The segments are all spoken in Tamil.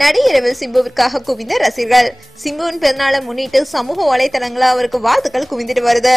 நடிகரவில் சிம்புவிற்காக குவிந்த ரசிகர்கள். சிம்புவின் பிறநாளை முன்னிட்டு சமூக வலைதளங்கள அவருக்கு வாழ்த்துக்கள் குவிந்துட்டு வருது.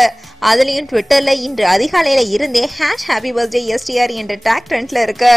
அதுலயும் ட்விட்டர்ல இன்று அதிகாலையில இருந்தே ஹேஷ் ஹாப்பி பர்த்டே எஸ்டிஆர் என்ற டாக் ட்ரெண்ட்ல இருக்கு.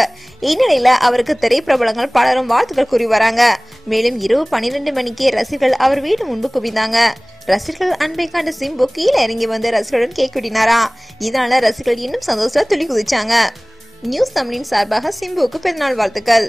இந்நிலையில அவருக்கு திரைப்பிரபலங்கள் பலரும் வாழ்த்துக்கள் கூறி வராங்க. மேலும் இரவு பன்னிரெண்டு மணிக்கு ரசிகர்கள் அவர் வீடு முன்பு குவிந்தாங்க. ரசிகர்கள் அன்பை கண்ட சிம்பு கீழே இறங்கி வந்து ரசிகர்களுடன் கேக் வெட்டினாரா? இதனால ரசிகர்கள் இன்னும் சந்தோஷமா துளி குதிச்சாங்க. நியூஸ் தமிழின் சார்பாக சிம்புவுக்கு பிறநாள் வாழ்த்துக்கள்.